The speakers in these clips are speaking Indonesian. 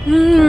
Hmm.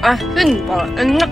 Asin banget, enak.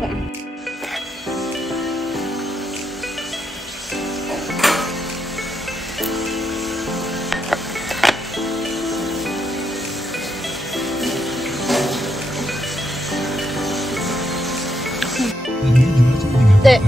Dek,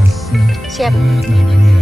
siap. Siap.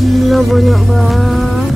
Gila banyak banget.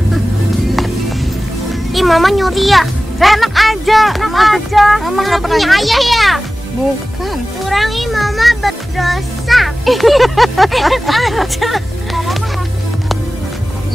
Ih, mama nyuri ya. Enak aja. Enak aja. Mama nggak pernah punya nyuri. ayah ya. Bukan. Kurangi mama berdosa. Enak aja.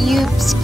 Yups,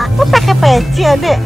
Aku pakai peci adek.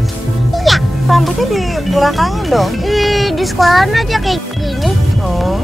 Iya. Rambutnya di belakangnya dong. Ih, di sekolah aja kayak gini. Oh.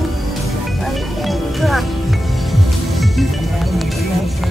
Enggak.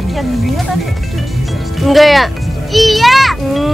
Yang dia tadi. Enggak ya? Iya. Hmm.